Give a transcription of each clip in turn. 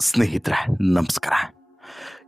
ಸ್ನೇಹಿತರೆ, ನಮಸ್ಕಾರ.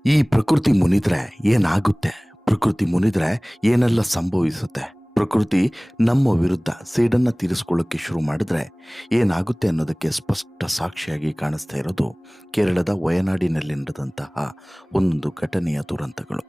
ಈ ಪ್ರಕೃತಿ ಮುನಿದ್ರೆ ಏನಾಗುತ್ತೆ? ಪ್ರಕೃತಿ ಮುನಿದ್ರೆ ಏನೆಲ್ಲ ಸಂಭವಿಸುತ್ತೆ? ಪ್ರಕೃತಿ ನಮ್ಮ ವಿರುದ್ಧ ಸೇಡನ್ನು ತೀರಿಸ್ಕೊಳ್ಳೋಕ್ಕೆ ಶುರು ಮಾಡಿದ್ರೆ ಏನಾಗುತ್ತೆ ಅನ್ನೋದಕ್ಕೆ ಸ್ಪಷ್ಟ ಸಾಕ್ಷಿಯಾಗಿ ಕಾಣಿಸ್ತಾ ಇರೋದು ಕೇರಳದ ವಯನಾಡಿನಲ್ಲಿ ನಡೆದಂತಹ ಒಂದೊಂದು ಘಟನೆಯ ದುರಂತಗಳು.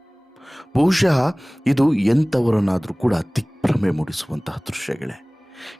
ಬಹುಶಃ ಇದು ಎಂಥವರನ್ನಾದರೂ ಕೂಡ ದಿಗ್ಭ್ರಮೆ ಮೂಡಿಸುವಂತಹ ದೃಶ್ಯಗಳೇ.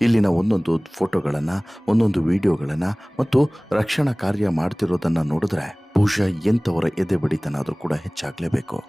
ಇಲ್ಲಿನ ಒಂದೊಂದು ಫೋಟೋಗಳನ್ನು, ಒಂದೊಂದು ವಿಡಿಯೋಗಳನ್ನು ಮತ್ತು ರಕ್ಷಣಾ ಕಾರ್ಯ ಮಾಡ್ತಿರೋದನ್ನು ನೋಡಿದ್ರೆ ಬಹುಶಃ ಎಂಥವರ ಎದೆ ಬಡಿತನಾದರೂ ಕೂಡ ಹೆಚ್ಚಾಗಲೇಬೇಕು.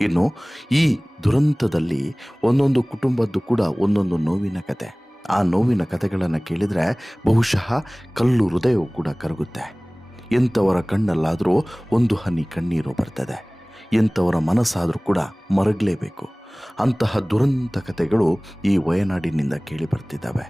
ಇನ್ನು ಈ ದುರಂತದಲ್ಲಿ ಒಂದೊಂದು ಕುಟುಂಬದ್ದು ಕೂಡ ಒಂದೊಂದು ನೋವಿನ ಕತೆ. ಆ ನೋವಿನ ಕಥೆಗಳನ್ನು ಕೇಳಿದರೆ ಬಹುಶಃ ಕಲ್ಲು ಹೃದಯವು ಕೂಡ ಕರಗುತ್ತೆ. ಎಂಥವರ ಕಣ್ಣಲ್ಲಾದರೂ ಒಂದು ಹನಿ ಕಣ್ಣೀರು ಬರ್ತದೆ. ಎಂಥವರ ಮನಸ್ಸಾದರೂ ಕೂಡ ಮರಗಲೇಬೇಕು. ಅಂತಹ ದುರಂತ ಕಥೆಗಳು ಈ ವಯನಾಡಿನಿಂದ ಕೇಳಿ ಬರ್ತಿದ್ದಾವೆ.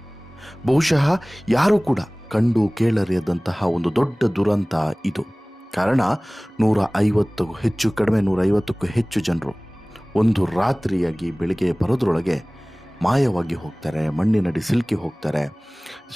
ಬಹುಶಃ ಯಾರೂ ಕೂಡ ಕಂಡು ಕೇಳರಿಯದಂತಹ ಒಂದು ದೊಡ್ಡ ದುರಂತ ಇದು. ಕಾರಣ ನೂರ ಐವತ್ತಕ್ಕೂ ಹೆಚ್ಚು, ಕಡಿಮೆ ನೂರ ಐವತ್ತಕ್ಕೂ ಹೆಚ್ಚು ಜನರು ಒಂದು ರಾತ್ರಿಯಾಗಿ ಬೆಳಿಗ್ಗೆ ಬರೋದ್ರೊಳಗೆ ಮಾಯವಾಗಿ ಹೋಗ್ತಾರೆ, ಮಣ್ಣಿನಡಿ ಸಿಲುಕಿ ಹೋಗ್ತಾರೆ,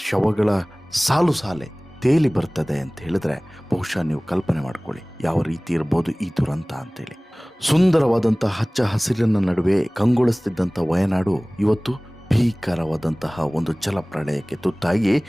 ಶವಗಳ ಸಾಲು ಸಾಲೆ ತೇಲಿ ಬರ್ತದೆ ಅಂತ ಹೇಳಿದ್ರೆ ಬಹುಶಃ ನೀವು ಕಲ್ಪನೆ ಮಾಡ್ಕೊಳ್ಳಿ ಯಾವ ರೀತಿ ಇರ್ಬೋದು ಈ ದುರಂತ ಅಂತೇಳಿ. ಸುಂದರವಾದಂಥ ಹಚ್ಚ ಹಸಿರಿನ ನಡುವೆ ಕಂಗೊಳಿಸ್ತಿದ್ದಂಥ ವಯನಾಡು ಇವತ್ತು ಭೀಕರವಾದಂತಹ ಒಂದು ಜಲಪ್ರಳಯಕ್ಕೆ ತುತ್ತಾಗಿ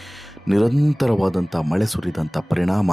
ನಿರಂತರವಾದಂಥ ಮಳೆ ಸುರಿದಂಥ ಪರಿಣಾಮ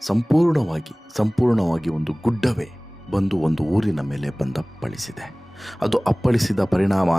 ಸಂಪೂರ್ಣವಾಗಿ ಸಂಪೂರ್ಣವಾಗಿ ಒಂದು ಗುಡ್ಡವೇ ಬಂದು ಒಂದು ಊರಿನ ಮೇಲೆ ಬಂದ ಅಪ್ಪಳಿಸಿದೆ. ಅದು ಅಪ್ಪಳಿಸಿದ ಪರಿಣಾಮ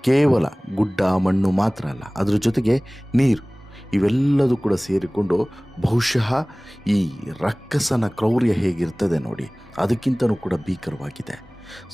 ಕೇವಲ ಗುಡ್ಡ, ಮಣ್ಣು ಮಾತ್ರ ಅಲ್ಲ, ಅದರ ಜೊತೆಗೆ ನೀರು. ಇವೆಲ್ಲದೂ ಕೂಡ ಸೇರಿಕೊಂಡು ಬಹುಶಃ ಈ ರಕ್ಕಸನ ಕ್ರೌರ್ಯ ಹೇಗಿರ್ತದೆ ನೋಡಿ, ಅದಕ್ಕಿಂತನೂ ಕೂಡ ಭೀಕರವಾಗಿದೆ.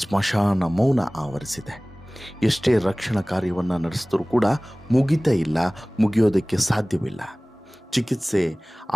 ಸ್ಮಶಾನ ಮೌನ ಆವರಿಸಿದೆ. ಎಷ್ಟೇ ರಕ್ಷಣಾ ಕಾರ್ಯವನ್ನು ನಡೆಸಿದ್ರೂ ಕೂಡ ಮುಗಿತ ಇಲ್ಲ, ಮುಗಿಯೋದಕ್ಕೆ ಸಾಧ್ಯವಿಲ್ಲ. ಚಿಕಿತ್ಸೆ,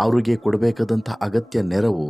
ಅವರಿಗೆ ಕೊಡಬೇಕಾದಂಥ ಅಗತ್ಯ ನೆರವು,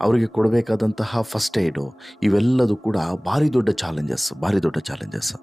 ಅವರಿಗೆ ಕೊಡಬೇಕಾದಂತಹ ಫಸ್ಟ್ ಏಡು ಇವೆಲ್ಲದೂ ಕೂಡ ಭಾರಿ ದೊಡ್ಡ ಚಾಲೆಂಜಸ್ ಭಾರಿ ದೊಡ್ಡ ಚಾಲೆಂಜಸ್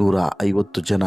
ನೂರ ಐವತ್ತು ಜನ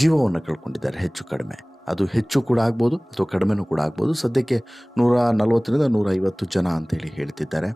ಜೀವವನ್ನು ಕಳ್ಕೊಂಡಿದ್ದಾರೆ ಹೆಚ್ಚು ಕಡಿಮೆ. ಅದು ಹೆಚ್ಚು ಕೂಡ ಆಗ್ಬೋದು ಅಥವಾ ಕಡಿಮೆನೂ ಕೂಡ ಆಗ್ಬೋದು. ಸದ್ಯಕ್ಕೆ ನೂರ ನಲವತ್ತರಿಂದ ನೂರ ಐವತ್ತು ಜನ ಅಂತೇಳಿ ಹೇಳ್ತಿದ್ದಾರೆ.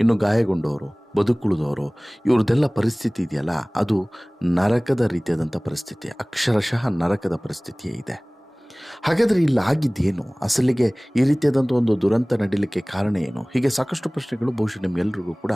ಇನ್ನು ಗಾಯಗೊಂಡವರು, ಬದುಕುಳಿದವರು, ಇವ್ರದ್ದೆಲ್ಲ ಪರಿಸ್ಥಿತಿ ಇದೆಯಲ್ಲ, ಅದು ನರಕದ ರೀತಿಯಾದಂಥ ಪರಿಸ್ಥಿತಿ, ಅಕ್ಷರಶಃ ನರಕದ ಪರಿಸ್ಥಿತಿಯೇ ಇದೆ. ಹಾಗಾದರೆ ಇಲ್ಲಿ ಆಗಿದ್ದೇನು ಅಸಲಿಗೆ ಈ ರೀತಿಯಾದಂಥ ಒಂದು ದುರಂತ ನಡೀಲಿಕ್ಕೆ ಕಾರಣ ಏನು? ಹೀಗೆ ಸಾಕಷ್ಟು ಪ್ರಶ್ನೆಗಳು ಬಹುಶಃ ನಿಮ್ಗೆಲ್ರಿಗೂ ಕೂಡ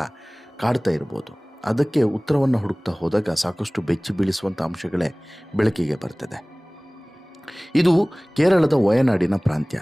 ಕಾಡ್ತಾ ಇರ್ಬೋದು. ಅದಕ್ಕೆ ಉತ್ತರವನ್ನು ಹುಡುಕ್ತಾ ಹೋದಾಗ ಸಾಕಷ್ಟು ಬೆಚ್ಚಿ ಬೀಳಿಸುವಂಥ ಅಂಶಗಳೇ ಬೆಳಕಿಗೆ ಬರ್ತದೆ. ಇದು ಕೇರಳದ ವಯನಾಡಿನ ಪ್ರಾಂತ್ಯ.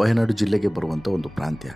ವಯನಾಡು ಜಿಲ್ಲೆಗೆ ಬರುವಂಥ ಒಂದು ಪ್ರಾಂತ್ಯ.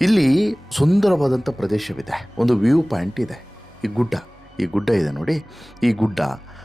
ಇಲ್ಲಿ ಸುಂದರವಾದಂಥ ಪ್ರದೇಶವಿದೆ. ಒಂದು ವ್ಯೂ ಪಾಯಿಂಟ್ ಇದೆ. ಈ ಗುಡ್ಡ ಈ ಗುಡ್ಡ ಇದೆ ನೋಡಿ. ಈ ಗುಡ್ಡ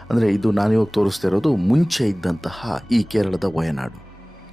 ಅಂದರೆ ಇದು ನಾನು ಇವಾಗ ತೋರಿಸ್ತಾ ಇರೋದು ಮುಂಚೆ ಇದ್ದಂತಹ ಈ ಕೇರಳದ ವಯನಾಡು.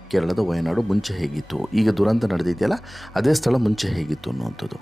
ಕೇರಳದ ವಯನಾಡು ಮುಂಚೆ ಹೇಗಿತ್ತು? ಈಗ ದುರಂತ ನಡೆದಿದೆಯಲ್ಲ, ಅದೇ ಸ್ಥಳ ಮುಂಚೆ ಹೇಗಿತ್ತು ಅನ್ನುವಂಥದ್ದು.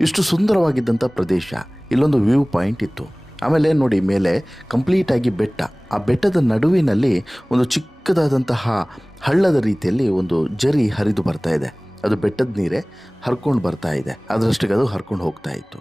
ಇಷ್ಟು ಸುಂದರವಾಗಿದ್ದಂಥ ಪ್ರದೇಶ, ಇಲ್ಲೊಂದು ವ್ಯೂ ಪಾಯಿಂಟ್ ಇತ್ತು. ಆಮೇಲೆ ನೋಡಿ ಮೇಲೆ ಕಂಪ್ಲೀಟಾಗಿ ಬೆಟ್ಟ. ಆ ಬೆಟ್ಟದ ನಡುವಿನಲ್ಲಿ ಒಂದು ಚಿಕ್ಕದಾದಂತಹ ಹಳ್ಳದ ರೀತಿಯಲ್ಲಿ ಒಂದು ಜರಿ ಹರಿದು ಬರ್ತಾ ಇದೆ. ಅದು ಬೆಟ್ಟದ ನೀರೇ ಹರ್ಕೊಂಡು ಬರ್ತಾ ಇದೆ. ಅದರಷ್ಟಿಗೆ ಅದು ಹರ್ಕೊಂಡು ಹೋಗ್ತಾ ಇತ್ತು.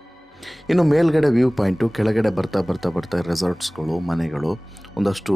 ಇನ್ನು ಮೇಲ್ಗಡೆ ವ್ಯೂ ಪಾಯಿಂಟು ಕೆಳಗಡೆ ಬರ್ತಾ ಬರ್ತಾ ಬರ್ತಾ ರೆಸಾರ್ಟ್ಸ್ಗಳು ಮನೆಗಳು, ಒಂದಷ್ಟು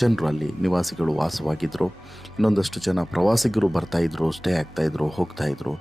ಜನರು ಅಲ್ಲಿ ನಿವಾಸಿಗಳು ವಾಸವಾಗಿದ್ದರು ಇನ್ನೊಂದಷ್ಟು ಜನ ಪ್ರವಾಸಿಗರು ಬರ್ತಾಯಿದ್ರು ಸ್ಟೇ ಆಗ್ತಾಯಿದ್ರು ಹೋಗ್ತಾಯಿದ್ರು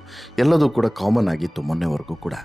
ಎಲ್ಲದೂ ಕೂಡ ಕಾಮನ್ ಆಗಿತ್ತು ಮೊನ್ನೆವರೆಗೂ ಕೂಡ.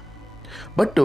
ಬಟ್ಟು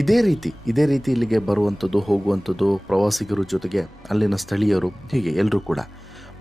ಇದೇ ರೀತಿ ಇದೇ ರೀತಿ ಇಲ್ಲಿಗೆ ಬರುವಂಥದ್ದು, ಹೋಗುವಂಥದ್ದು ಪ್ರವಾಸಿಗರು ಜೊತೆಗೆ ಅಲ್ಲಿನ ಸ್ಥಳೀಯರು ಹೀಗೆ ಎಲ್ಲರೂ ಕೂಡ.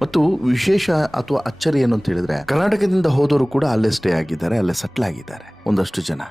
ಮತ್ತು ವಿಶೇಷ ಅಥವಾ ಅಚ್ಚರಿ ಏನು ಅಂತ ಹೇಳಿದ್ರೆ, ಕರ್ನಾಟಕದಿಂದ ಹೋದವರು ಕೂಡ ಅಲ್ಲೇ ಸ್ಟೇ ಆಗಿದ್ದಾರೆ, ಅಲ್ಲೇ ಸೆಟ್ಲ್ ಆಗಿದ್ದಾರೆ, ಒಂದಷ್ಟು ಜನ.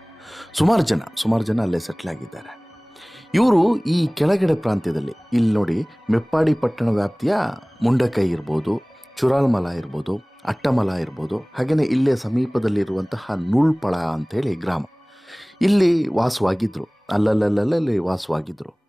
ಸುಮಾರು ಜನ ಸುಮಾರು ಜನ ಅಲ್ಲೇ ಸೆಟ್ಲ್ ಆಗಿದ್ದಾರೆ. ಇವರು ಈ ಕೆಳಗಡೆ ಪ್ರಾಂತ್ಯದಲ್ಲಿ, ಇಲ್ಲಿ ನೋಡಿ ಮೆಪ್ಪಾಡಿ ಪಟ್ಟಣ ವ್ಯಾಪ್ತಿಯ ಮುಂಡಕೈ ಇರ್ಬೋದು ಚುರಾಲ್ಮಲ ಇರ್ಬೋದು ಅಟ್ಟಮಲ ಇರ್ಬೋದು ಹಾಗೆಯೇ ಇಲ್ಲೇ ಸಮೀಪದಲ್ಲಿರುವಂತಹ ನೂಳ್ಪಳ ಅಂತೇಳಿ ಗ್ರಾಮ. ಇಲ್ಲಿ ವಾಸವಾಗಿದ್ದರು ಅಲ್ಲಲ್ಲಲ್ಲಲ್ಲಿ ವಾಸವಾಗಿದ್ದರು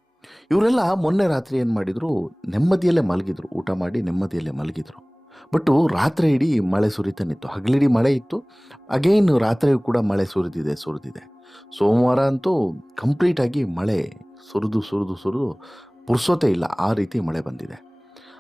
ಇವರೆಲ್ಲ ಮೊನ್ನೆ ರಾತ್ರಿ ಏನು ಮಾಡಿದರು? ನೆಮ್ಮದಿಯಲ್ಲೇ ಮಲಗಿದ್ರು. ಊಟ ಮಾಡಿ ನೆಮ್ಮದಿಯಲ್ಲೇ ಮಲಗಿದ್ರು. ಬಟ್ಟು ರಾತ್ರಿ ಇಡೀ ಮಳೆ ಸುರಿತಾನಿತ್ತು ಹಗಲಿಡೀ ಮಳೆ ಇತ್ತು. ಅಗೇನ್ ರಾತ್ರಿಯೂ ಕೂಡ ಮಳೆ ಸುರಿದಿದೆ ಸುರಿದಿದೆ. ಸೋಮವಾರ ಅಂತೂ ಕಂಪ್ಲೀಟಾಗಿ ಮಳೆ ಸುರಿದು ಸುರಿದು ಸುರಿದು ಪುರ್ಸೋತೆ ಇಲ್ಲ. ಆ ರೀತಿ ಮಳೆ ಬಂದಿದೆ.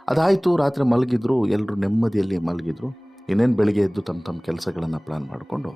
ಅದಾಯಿತು, ರಾತ್ರಿ ಮಲಗಿದ್ರು. ಎಲ್ಲರೂ ನೆಮ್ಮದಿಯಲ್ಲಿ ಮಲಗಿದ್ರು. ಇನ್ನೇನು ಬೆಳಗ್ಗೆ ಎದ್ದು ತಮ್ಮ ತಮ್ಮ ಕೆಲಸಗಳನ್ನು ಪ್ಲ್ಯಾನ್ ಮಾಡಿಕೊಂಡು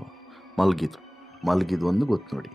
ಮಲಗಿದ್ರು. ಮಲಗಿದ್ದು ಒಂದು ಗೊತ್ತು ನೋಡಿ.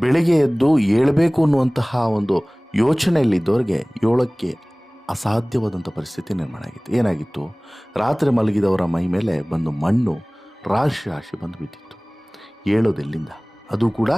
ಬೆಳಿಗ್ಗೆ ಎದ್ದು ಏಳಬೇಕು ಅನ್ನುವಂತಹ ಒಂದು ಯೋಚನೆಯಲ್ಲಿದ್ದವ್ರಿಗೆ ಏಳಕ್ಕೆ ಅಸಾಧ್ಯವಾದಂಥ ಪರಿಸ್ಥಿತಿ ನಿರ್ಮಾಣ ಆಗಿತ್ತು. ಏನಾಗಿತ್ತು? ರಾತ್ರಿ ಮಲಗಿದವರ ಮೈ ಮೇಲೆ ಬಂದು ಮಣ್ಣು ರಾಶಿ ರಾಶಿ ಬಂದು ಬಿದ್ದಿತ್ತು. ಏಳೋದೆಲ್ಲಿಂದ? ಅದು ಕೂಡ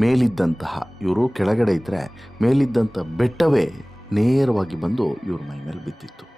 ಮೇಲಿದ್ದಂತಹ ಇವರು ಕೆಳಗಡೆ ಇದ್ದರೆ ಮೇಲಿದ್ದಂಥ ಬೆಟ್ಟವೇ ನೇರವಾಗಿ ಬಂದು ಇವ್ರ ಮೈ ಮೇಲೆ ಬಿದ್ದಿತ್ತು.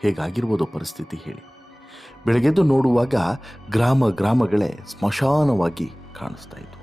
ಹೇಗಾಗಿರ್ಬೋದು ಪರಿಸ್ಥಿತಿ ಹೇಳಿ. ಬೆಳಗ್ಗೆದ್ದು ನೋಡುವಾಗ ಗ್ರಾಮ ಗ್ರಾಮಗಳೇ ಸ್ಮಶಾನವಾಗಿ ಕಾಣಿಸ್ತಾ ಇತ್ತು.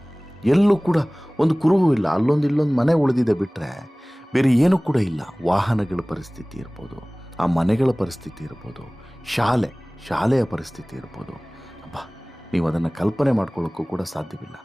ಎಲ್ಲೂ ಕೂಡ ಒಂದು ಕುರುಹು ಇಲ್ಲ. ಅಲ್ಲೊಂದು ಇಲ್ಲೊಂದು ಮನೆ ಉಳಿದಿದೆ ಬಿಟ್ಟರೆ ಬೇರೆ ಏನೂ ಕೂಡ ಇಲ್ಲ. ವಾಹನಗಳ ಪರಿಸ್ಥಿತಿ ಇರ್ಬೋದು, ಆ ಮನೆಗಳ ಪರಿಸ್ಥಿತಿ ಇರ್ಬೋದು, ಶಾಲೆ, ಶಾಲೆಯ ಪರಿಸ್ಥಿತಿ ಇರ್ಬೋದು. ಅಬ್ಬ, ನೀವು ಅದನ್ನು ಕಲ್ಪನೆ ಮಾಡ್ಕೊಳ್ಳೋಕ್ಕೂ ಕೂಡ ಸಾಧ್ಯವಿಲ್ಲ.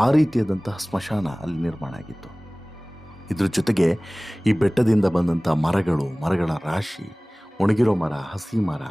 ಆ ರೀತಿಯಾದಂತಹ ಸ್ಮಶಾನ ಅಲ್ಲಿ ನಿರ್ಮಾಣ ಆಗಿತ್ತು. ಇದ್ರ ಜೊತೆಗೆ ಈ ಬೆಟ್ಟದಿಂದ ಬಂದಂಥ ಮರಗಳು, ಮರಗಳ ರಾಶಿ, ಒಣಗಿರೋ ಮರ, ಹಸಿ ಮರ,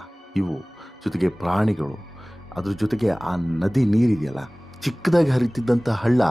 ಇವು ಜೊತೆಗೆ ಪ್ರಾಣಿಗಳು. ಅದ್ರ ಜೊತೆಗೆ ಆ ನದಿ ನೀರಿದೆಯಲ್ಲ ಚಿಕ್ಕದಾಗಿ ಹರಿತಿದ್ದಂಥ ಹಳ್ಳ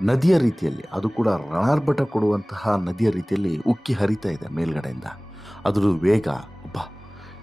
ನದಿಯ ರೀತಿಯಲ್ಲಿ, ಅದು ಕೂಡ ರಣಾರ್ಭಟ ಕೊಡುವಂತಹ ನದಿಯ ರೀತಿಯಲ್ಲಿ ಉಕ್ಕಿ ಹರಿತಾ ಇದೆ ಮೇಲ್ಗಡೆಯಿಂದ. ಅದರ ವೇಗ ಒಬ್ಬ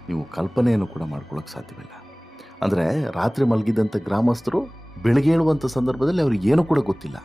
ನೀವು ಕಲ್ಪನೆಯನ್ನು ಕೂಡ ಮಾಡ್ಕೊಳ್ಳೋಕೆ ಸಾಧ್ಯವಿಲ್ಲ. ಅಂದರೆ ರಾತ್ರಿ ಮಲಗಿದಂಥ ಗ್ರಾಮಸ್ಥರು ಬೆಳಗ್ಗೆ ಏಳುವಂಥ ಸಂದರ್ಭದಲ್ಲಿ ಅವ್ರಿಗೆ ಏನೂ ಕೂಡ ಗೊತ್ತಿಲ್ಲ.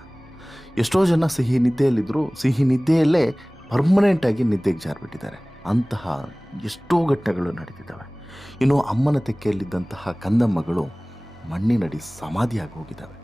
ಎಷ್ಟೋ ಜನ ಸಿಹಿ ನಿದ್ದೆಯಲ್ಲಿದ್ದರು ಸಿಹಿ ನಿದ್ದೆಯಲ್ಲೇ ಪರ್ಮನೆಂಟಾಗಿ ನಿದ್ದೆಗೆ ಜಾರಿಬಿಟ್ಟಿದ್ದಾರೆ. ಅಂತಹ ಎಷ್ಟೋ ಘಟನೆಗಳು ನಡೀತಿದ್ದಾವೆ. ಇನ್ನು ಅಮ್ಮನ ತೆಕ್ಕೆಯಲ್ಲಿದ್ದಂತಹ ಕಂದಮ್ಮಗಳು ಮಣ್ಣಿನಡಿ ಸಮಾಧಿಯಾಗಿ ಹೋಗಿದ್ದಾವೆ.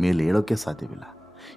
ಮೇಲೆ ಹೇಳೋಕ್ಕೆ ಸಾಧ್ಯವಿಲ್ಲ.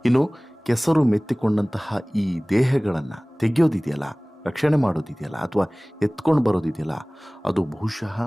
ಇನ್ನು ಕೆಸರು ಮೆತ್ತಿಕೊಂಡಂತಹ ಈ ದೇಹಗಳನ್ನು ತೆಗೆಯೋದಿದೆಯಲ್ಲ, ರಕ್ಷಣೆ ಮಾಡೋದಿದೆಯಲ್ಲ, ಅಥವಾ ಎತ್ಕೊಂಡು ಬರೋದಿದೆಯಲ್ಲ, ಅದು ಬಹುಶಃ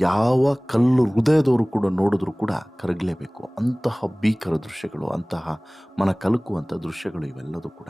ಯಾವ ಕಲ್ಲು ಹೃದಯದವರು ಕೂಡ ನೋಡಿದ್ರೂ ಕೂಡ ಕರಗಲೇಬೇಕು. ಅಂತಹ ಭೀಕರ ದೃಶ್ಯಗಳು, ಅಂತಹ ಮನ ಕಲಕುವಂಥ ದೃಶ್ಯಗಳು ಇವೆಲ್ಲದೂ ಕೂಡ.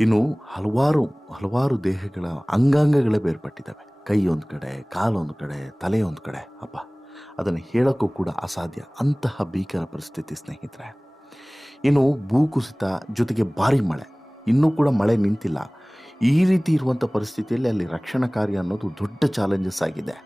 ಇನ್ನು ಹಲವಾರು ಹಲವಾರು ದೇಹಗಳ ಅಂಗಾಂಗಗಳೇ ಬೇರ್ಪಟ್ಟಿದ್ದಾವೆ. ಕೈ ಒಂದು ಕಡೆ ಕಾಲೊಂದು ಕಡೆ, ತಲೆ ಒಂದು ಕಡೆ. ಅಪ್ಪ ಅದನ್ನು ಹೇಳೋಕ್ಕೂ ಕೂಡ ಅಸಾಧ್ಯ. ಅಂತಹ ಭೀಕರ ಪರಿಸ್ಥಿತಿ ಸ್ನೇಹಿತರೆ. ಇನ್ನು ಭೂಕುಸಿತ ಜೊತೆಗೆ ಭಾರಿ ಮಳೆ. ಇನ್ನೂ ಕೂಡ ಮಳೆ ನಿಂತಿಲ್ಲ. ಈ ರೀತಿ ಇರುವಂಥ ಪರಿಸ್ಥಿತಿಯಲ್ಲಿ ಅಲ್ಲಿ ರಕ್ಷಣಾ ಕಾರ್ಯ ಅನ್ನೋದು ದೊಡ್ಡ ಚಾಲೆಂಜಸ್ ಆಗಿದೆ.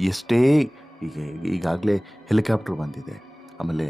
ಎಷ್ಟೇ ಈಗ, ಈಗಾಗಲೇ ಹೆಲಿಕಾಪ್ಟರ್ ಬಂದಿದೆ. ಆಮೇಲೆ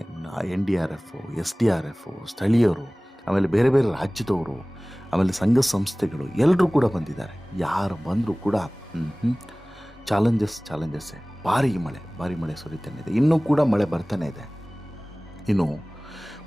N D R F, S D R F, ಸ್ಥಳೀಯರು, ಆಮೇಲೆ ಬೇರೆ ಬೇರೆ ರಾಜ್ಯದವರು, ಆಮೇಲೆ ಸಂಘ ಸಂಸ್ಥೆಗಳು ಎಲ್ಲರೂ ಕೂಡ ಬಂದಿದ್ದಾರೆ. ಯಾರು ಬಂದರೂ ಕೂಡ ಚಾಲೆಂಜಸ್ ಚಾಲೆಂಜಸ್ಸೇ ಭಾರಿ ಮಳೆ ಭಾರಿ ಮಳೆ ಸುರಿತಾನೆ ಇದೆ. ಇನ್ನೂ ಕೂಡ ಮಳೆ ಬರ್ತಾನೆ ಇದೆ. ಇನ್ನು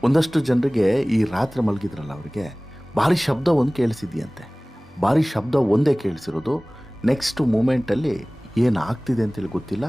ಒಂದಷ್ಟು ಜನರಿಗೆ ಈ ರಾತ್ರಿ ಮಲಗಿದ್ರಲ್ಲ ಅವರಿಗೆ, ಭಾರಿ ಶಬ್ದ ಒಂದು ಕೇಳಿಸಿದೆಯಂತೆ. ಭಾರಿ ಶಬ್ದ ಒಂದೇ ಕೇಳಿಸಿರೋದು ನೆಕ್ಸ್ಟ್ ಮೂಮೆಂಟಲ್ಲಿ ಏನು ಆಗ್ತಿದೆ ಅಂತೇಳಿ ಗೊತ್ತಿಲ್ಲ.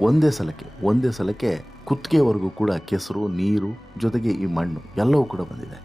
ಒಂದೇ ಸಲಕ್ಕೆ ಒಂದೇ ಸಲಕ್ಕೆ ಕುತ್ತಿಗೆವರೆಗೂ ಕೂಡ ಕೆಸರು, ನೀರು, ಜೊತೆಗೆ ಈ ಮಣ್ಣು ಎಲ್ಲವೂ ಕೂಡ ಬಂದಿದೆ.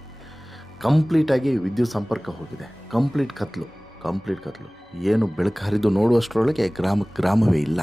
ಕಂಪ್ಲೀಟಾಗಿ ವಿದ್ಯುತ್ ಸಂಪರ್ಕ ಹೋಗಿದೆ. ಕಂಪ್ಲೀಟ್ ಕತ್ಲು ಕಂಪ್ಲೀಟ್ ಕತ್ಲು. ಏನು ಬೆಳಕು ಹರಿದು ನೋಡುವಷ್ಟರೊಳಗೆ ಗ್ರಾಮ, ಗ್ರಾಮವೇ ಇಲ್ಲ.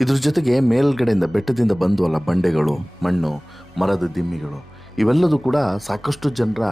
ಇದ್ರ ಜೊತೆಗೆ ಮೇಲ್ಗಡೆಯಿಂದ ಬೆಟ್ಟದಿಂದ ಬಂದವಲ್ಲ ಬಂಡೆಗಳು, ಮಣ್ಣು, ಮರದ ದಿಮ್ಮಿಗಳು, ಇವೆಲ್ಲದೂ ಕೂಡ ಸಾಕಷ್ಟು ಜನರ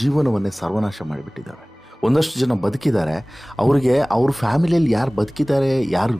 ಜೀವನವನ್ನೇ ಸರ್ವನಾಶ ಮಾಡಿಬಿಟ್ಟಿದ್ದಾವೆ. ಒಂದಷ್ಟು ಜನ ಬದುಕಿದ್ದಾರೆ. ಅವರಿಗೆ ಅವ್ರ ಫ್ಯಾಮಿಲಿಯಲ್ಲಿ ಯಾರು ಬದುಕಿದ್ದಾರೆ, ಯಾರು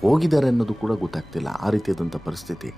ಹೋಗಿದ್ದಾರೆ ಅನ್ನೋದು ಕೂಡ ಗೊತ್ತಾಗ್ತಿಲ್ಲ. ಆ ರೀತಿಯಾದಂಥ ಪರಿಸ್ಥಿತಿ.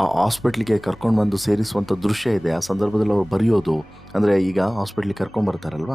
ಆ ಹಾಸ್ಪಿಟ್ಲಿಗೆ ಕರ್ಕೊಂಡು ಬಂದು ಸೇರಿಸುವಂಥ ದೃಶ್ಯ ಇದೆ. ಆ ಸಂದರ್ಭದಲ್ಲಿ ಅವ್ರು ಬರೆಯೋದು, ಅಂದರೆ ಈಗ ಹಾಸ್ಪಿಟ್ಲಿಗೆ ಕರ್ಕೊಂಬರ್ತಾರಲ್ವ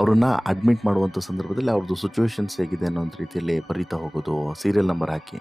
ಅವ್ರನ್ನ ಅಡ್ಮಿಟ್ ಮಾಡುವಂಥ ಸಂದರ್ಭದಲ್ಲಿ ಅವ್ರದ್ದು ಸಿಚುವೇಶನ್ಸ್ ಹೇಗಿದೆ ಅನ್ನೋ ಒಂದು ರೀತಿಯಲ್ಲಿ ಬರೀತಾ ಹೋಗೋದು ಸೀರಿಯಲ್ ನಂಬರ್ ಹಾಕಿ.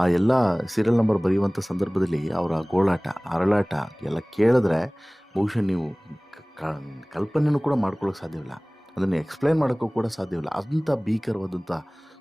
ಆ ಎಲ್ಲ ಸೀರಿಯಲ್ ನಂಬರ್ ಬರೆಯುವಂಥ ಸಂದರ್ಭದಲ್ಲಿ ಅವರ ಗೋಳಾಟ, ಅರಳಾಟ ಎಲ್ಲ ಕೇಳಿದ್ರೆ ಬಹುಶಃ ನೀವು ಕಲ್ಪನೆಯೂ ಕೂಡ ಮಾಡ್ಕೊಳ್ಳೋಕೆ ಸಾಧ್ಯವಿಲ್ಲ. ಅದನ್ನು ಎಕ್ಸ್ಪ್ಲೈನ್ ಮಾಡೋಕ್ಕೂ ಕೂಡ ಸಾಧ್ಯವಿಲ್ಲ. ಅಂಥ ಭೀಕರವಾದಂಥ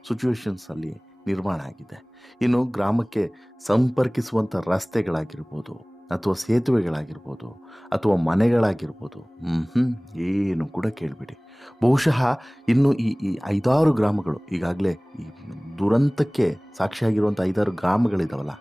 ಸಿಚುವೇಶನ್ಸ್ ಅಲ್ಲಿ ನಿರ್ಮಾಣ ಆಗಿದೆ. ಇನ್ನು ಗ್ರಾಮಕ್ಕೆ ಸಂಪರ್ಕಿಸುವಂಥ ರಸ್ತೆಗಳಾಗಿರ್ಬೋದು ಅಥವಾ ಸೇತುವೆಗಳಾಗಿರ್ಬೋದು ಅಥವಾ ಮನೆಗಳಾಗಿರ್ಬೋದು ಹ್ಞೂ ಏನು ಕೂಡ ಕೇಳಬೇಡಿ. ಬಹುಶಃ ಇನ್ನು ಈ ಈ ಐದಾರು ಗ್ರಾಮಗಳು ಈಗಾಗಲೇ ಈ ದುರಂತಕ್ಕೆ ಸಾಕ್ಷಿಯಾಗಿರುವಂಥ ಐದಾರು ಗ್ರಾಮಗಳಿದಾವಲ್ಲ,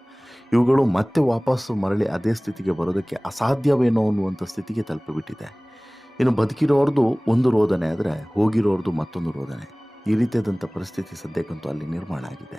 ಇವುಗಳು ಮತ್ತೆ ವಾಪಸ್ಸು ಮರಳಿ ಅದೇ ಸ್ಥಿತಿಗೆ ಬರೋದಕ್ಕೆ ಅಸಾಧ್ಯವೇನೋ ಅನ್ನುವಂಥ ಸ್ಥಿತಿಗೆ ತಲುಪಿಬಿಟ್ಟಿದೆ. ಇನ್ನು ಬದುಕಿರೋರ್ದು ಒಂದು ರೋದನೆ ಆದರೆ ಹೋಗಿರೋರ್ದು ಮತ್ತೊಂದು ರೋದನೆ. ಈ ರೀತಿಯಾದಂಥ ಪರಿಸ್ಥಿತಿ ಸದ್ಯಕ್ಕಂತೂ ಅಲ್ಲಿ ನಿರ್ಮಾಣ ಆಗಿದೆ.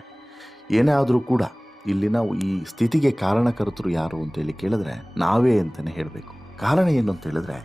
ಏನೇ ಆದರೂ ಕೂಡ ಇಲ್ಲಿ ನಾವು ಈ ಸ್ಥಿತಿಗೆ ಕಾರಣಕರ್ತರು ಯಾರು ಅಂತೇಳಿ ಕೇಳಿದ್ರೆ ನಾವೇ ಅಂತಲೇ ಹೇಳಬೇಕು. ಕಾರಣ ಏನು ಅಂತ ಹೇಳಿದ್ರೆ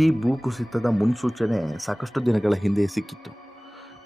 ಈ ಭೂಕುಸಿತದ ಮುನ್ಸೂಚನೆ ಸಾಕಷ್ಟು ದಿನಗಳ ಹಿಂದೆ ಸಿಕ್ಕಿತ್ತು.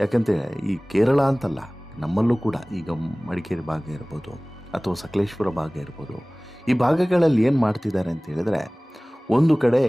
ಯಾಕಂತೇಳಿ ಈ ಕೇರಳ ಅಂತಲ್ಲ, ನಮ್ಮಲ್ಲೂ ಕೂಡ ಈಗ ಮಡಿಕೇರಿ ಭಾಗ ಇರ್ಬೋದು ಅಥವಾ ಸಕಲೇಶ್ವರ ಭಾಗ ಇರ್ಬೋದು, ಈ ಭಾಗಗಳಲ್ಲಿ ಏನು ಮಾಡ್ತಿದ್ದಾರೆ ಅಂತ ಹೇಳಿದ್ರೆ ಒಂದು ಕಡೆ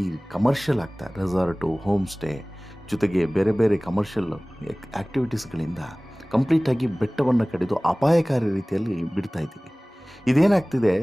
ಈ ಕಮರ್ಷಿಯಲ್ ಆಗ್ತಾ ರೆಸಾರ್ಟು ಹೋಮ್ ಸ್ಟೇ ಜೊತೆಗೆ ಬೇರೆ ಬೇರೆ ಕಮರ್ಷಿಯಲ್ ಆ್ಯಕ್ಟಿವಿಟೀಸ್ಗಳಿಂದ ಕಂಪ್ಲೀಟಾಗಿ ಬೆಟ್ಟವನ್ನು ಕಡಿದು ಅಪಾಯಕಾರಿ ರೀತಿಯಲ್ಲಿ ಬಿಡ್ತಾ ಇದ್ದೀವಿ. ಇದೇನಾಗ್ತಿದೆ?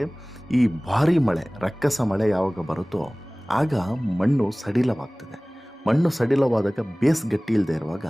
ಈ ಭಾರಿ ಮಳೆ, ರಕ್ಕಸ ಮಳೆ ಯಾವಾಗ ಬರುತ್ತೋ ಆಗ ಮಣ್ಣು ಸಡಿಲವಾಗ್ತದೆ. ಮಣ್ಣು ಸಡಿಲವಾದಾಗ ಬೇಸ್ ಗಟ್ಟಿ ಇಲ್ಲದೆ ಇರುವಾಗ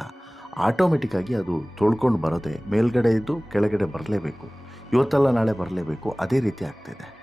ಆಟೋಮೆಟಿಕ್ಕಾಗಿ ಅದು ತೊಳ್ಕೊಂಡು ಬರೋದೆ ಮೇಲ್ಗಡೆ ಇದ್ದು ಕೆಳಗಡೆ ಬರಲೇಬೇಕು. ಇವತ್ತಲ್ಲ ನಾಳೆ ಬರಲೇಬೇಕು. ಅದೇ ರೀತಿ ಆಗ್ತಿದೆ.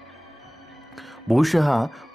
ಬಹುಶಃ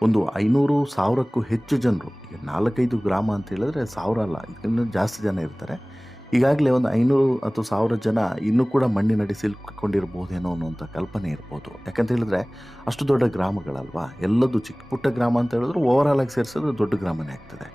ಒಂದು ಐನೂರು ಸಾವಿರಕ್ಕೂ ಹೆಚ್ಚು ಜನರು, ಈಗ ನಾಲ್ಕೈದು ಗ್ರಾಮ ಅಂತ ಹೇಳಿದ್ರೆ ಸಾವಿರ ಅಲ್ಲ, ಇನ್ನೂ ಜಾಸ್ತಿ ಜನ ಇರ್ತಾರೆ. ಈಗಾಗಲೇ ಒಂದು ಐನೂರು ಅಥವಾ ಸಾವಿರ ಜನ ಇನ್ನೂ ಕೂಡ ಮಣ್ಣಿನಡಿ ಸಿಲುಕೊಂಡಿರ್ಬೋದೇನೋ ಅನ್ನುವಂಥ ಕಲ್ಪನೆ ಇರ್ಬೋದು. ಯಾಕಂತ ಹೇಳಿದ್ರೆ ಅಷ್ಟು ದೊಡ್ಡ ಗ್ರಾಮಗಳಲ್ವಾ? ಎಲ್ಲದು ಚಿಕ್ಕ ಪುಟ್ಟ ಗ್ರಾಮ ಅಂತ ಹೇಳಿದ್ರೆ ಓವರಾಲ್ ಆಗಿ ಸೇರಿಸಿದ್ರೆ ದೊಡ್ಡ ಗ್ರಾಮನೇ ಆಗ್ತದೆ.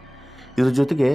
ಇದರ ಜೊತೆಗೆ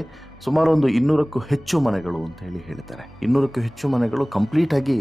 ಸುಮಾರು ಒಂದು ಇನ್ನೂರಕ್ಕೂ ಹೆಚ್ಚು ಮನೆಗಳು ಅಂತ ಹೇಳಿ ಹೇಳ್ತಾರೆ ಇನ್ನೂರಕ್ಕೂ ಹೆಚ್ಚು ಮನೆಗಳು ಕಂಪ್ಲೀಟಾಗಿ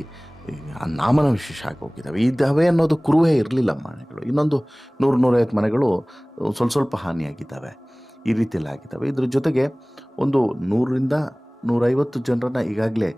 ಆ ನಾಮನ ವಿಶೇಷ ಆಗೋಗಿದ್ದಾವೆ ಇದ್ದಾವೆ ಅನ್ನೋದು ಕುರುವೇ ಇರಲಿಲ್ಲ ಮನೆಗಳು ಇನ್ನೊಂದು ನೂರು ನೂರೈವತ್ತು ಮನೆಗಳು ಸ್ವಲ್ಪ ಸ್ವಲ್ಪ ಹಾನಿಯಾಗಿದ್ದಾವೆ. ಈ ರೀತಿಯಲ್ಲಿ ಆಗಿದ್ದಾವೆ. ಇದ್ರ ಜೊತೆಗೆ ಒಂದು ನೂರರಿಂದ ನೂರೈವತ್ತು ಜನರನ್ನು ಈಗಾಗಲೇ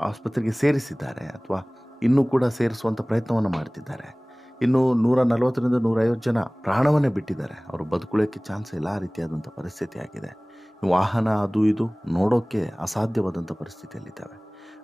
ಆಸ್ಪತ್ರೆಗೆ ಸೇರಿಸಿದ್ದಾರೆ ಅಥವಾ ಇನ್ನೂ ಕೂಡ ಸೇರಿಸುವಂಥ ಪ್ರಯತ್ನವನ್ನು ಮಾಡ್ತಿದ್ದಾರೆ. ಇನ್ನು ನೂರ ನಲವತ್ತರಿಂದ ನೂರೈವತ್ತು ಜನ ಪ್ರಾಣವನ್ನೇ ಬಿಟ್ಟಿದ್ದಾರೆ. ಅವರು ಬದುಕುಳಿಯೋಕ್ಕೆ ಚಾನ್ಸ್ ಇಲ್ಲ. ಆ ರೀತಿಯಾದಂಥ ಪರಿಸ್ಥಿತಿ ಆಗಿದೆ. ವಾಹನ ಅದು ಇದು ನೋಡೋಕ್ಕೆ ಅಸಾಧ್ಯವಾದಂಥ ಪರಿಸ್ಥಿತಿಯಲ್ಲಿದ್ದಾವೆ.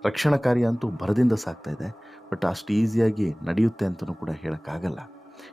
ರಕ್ಷಣಾ ಕಾರ್ಯ ಅಂತೂ ಭರದಿಂದ ಸಾಗ್ತಾ ಇದೆ ಬಟ್ ಅಷ್ಟು ಈಸಿಯಾಗಿ ನಡೆಯುತ್ತೆ ಅಂತಲೂ ಕೂಡ ಹೇಳೋಕ್ಕಾಗಲ್ಲ.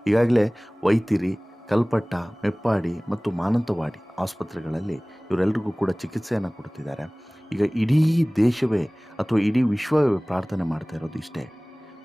ಈಗಾಗಲೇ ವೈತಿರಿ, ಕಲ್ಪಟ್ಟ, ಮೆಪ್ಪಾಡಿ ಮತ್ತು ಮಾನಂತವಾಡಿ ಆಸ್ಪತ್ರೆಗಳಲ್ಲಿ ಇವರೆಲ್ಲರಿಗೂ ಕೂಡ ಚಿಕಿತ್ಸೆಯನ್ನು ಕೊಡ್ತಿದ್ದಾರೆ ಈಗ ಇಡೀ ದೇಶವೇ ಅಥವಾ ಇಡೀ ವಿಶ್ವವೇ ಪ್ರಾರ್ಥನೆ ಮಾಡ್ತಾ ಇರೋದು ಇಷ್ಟೇ.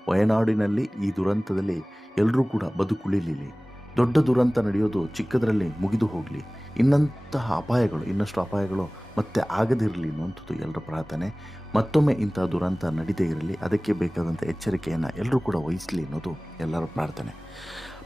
ವಯನಾಡಿನಲ್ಲಿ ಈ ದುರಂತದಲ್ಲಿ ಎಲ್ಲರೂ ಕೂಡ ಬದುಕುಳಿಲಿಲಿ ದೊಡ್ಡ ದುರಂತ ನಡೆಯೋದು ಚಿಕ್ಕದರಲ್ಲಿ ಮುಗಿದು ಹೋಗಲಿ. ಇನ್ನಂತಹ ಅಪಾಯಗಳು, ಇನ್ನಷ್ಟು ಅಪಾಯಗಳು ಮತ್ತೆ ಆಗದಿರಲಿ ಅನ್ನುವಂಥದ್ದು ಎಲ್ಲರ ಪ್ರಾರ್ಥನೆ. ಮತ್ತೊಮ್ಮೆ ಇಂಥ ದುರಂತ ನಡೀದೇ ಇರಲಿ, ಅದಕ್ಕೆ ಬೇಕಾದಂಥ ಎಚ್ಚರಿಕೆಯನ್ನು ಎಲ್ಲರೂ ಕೂಡ ವಹಿಸಲಿ ಅನ್ನೋದು ಎಲ್ಲರ ಪ್ರಾರ್ಥನೆ.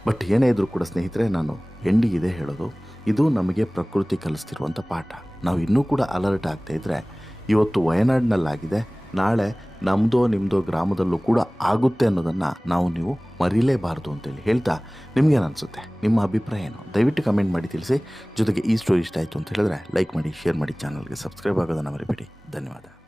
ಬಟ್ ಏನೇ ಇದ್ರೂ ಕೂಡ ಸ್ನೇಹಿತರೆ, ನಾನು ಇದೆ ಹೇಳೋದು. ಇದು ನಮಗೆ ಪ್ರಕೃತಿ ಕಲಿಸ್ತಿರುವಂಥ ಪಾಠ. ನಾವು ಇನ್ನೂ ಕೂಡ ಅಲರ್ಟ್ ಆಗ್ತಾ ಇದ್ದರೆ ಇವತ್ತು ವಯನಾಡಿನಲ್ಲಾಗಿದೆ. ನಾಳೆ ನಮ್ಮದೋ ನಿಮ್ಮದೋ ಗ್ರಾಮದಲ್ಲೂ ಕೂಡ ಆಗುತ್ತೆ ಅನ್ನೋದನ್ನು ನಾವು ನೀವು ಮರೀಲೇಬಾರ್ದು ಅಂತೇಳಿ ಹೇಳ್ತಾ ನಿಮಗೇನು ಅನಿಸುತ್ತೆ ನಿಮ್ಮ ಅಭಿಪ್ರಾಯ ಏನು? ದಯವಿಟ್ಟು ಕಮೆಂಟ್ ಮಾಡಿ ತಿಳಿಸಿ. ಜೊತೆಗೆ ಈ ಸ್ಟೋರಿ ಇಷ್ಟ ಆಯಿತು ಅಂತ ಹೇಳಿದ್ರೆ ಲೈಕ್ ಮಾಡಿ ಶೇರ್ ಮಾಡಿ ಚಾನಲ್ಗೆ ಸಬ್ಸ್ಕ್ರೈಬ್ ಆಗೋದನ್ನು ಮರಿಬೇಡಿ. ಧನ್ಯವಾದ.